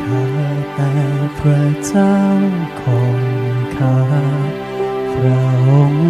ข้าแต่พระเจ้าของข้าพระองค์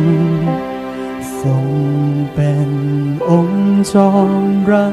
ทรงเป็นองค์จอมรา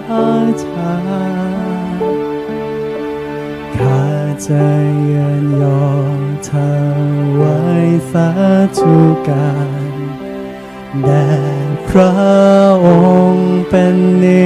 ชาข้าจะยืนยอมถวายสาธุการแด่พระองค์เป็นนิ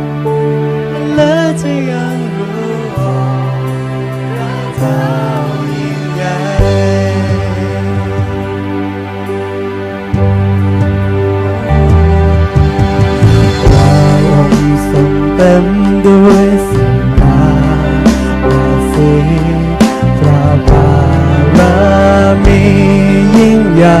ใหญ่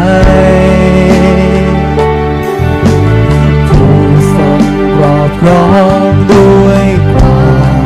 ผู้ทรงรอบร้องด้วยความ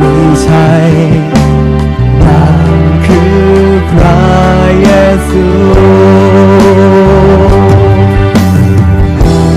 มีชัยนั่นคือพระเยซู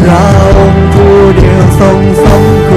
พระองค์ผู้เดียวทรงสมค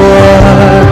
วร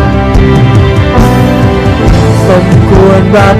สมควรรับ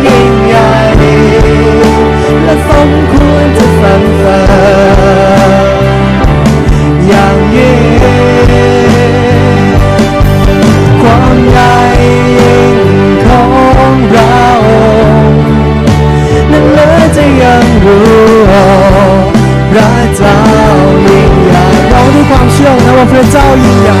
พระเจ้ายิ่งใหญ่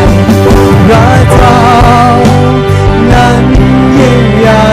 พระเจ้านั้นยิ่งใหญ่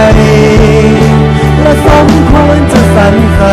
และสมควรจะสรรเสริญ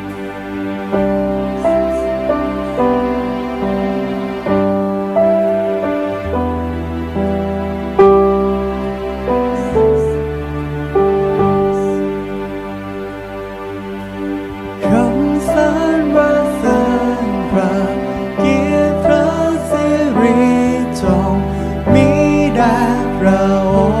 พระอง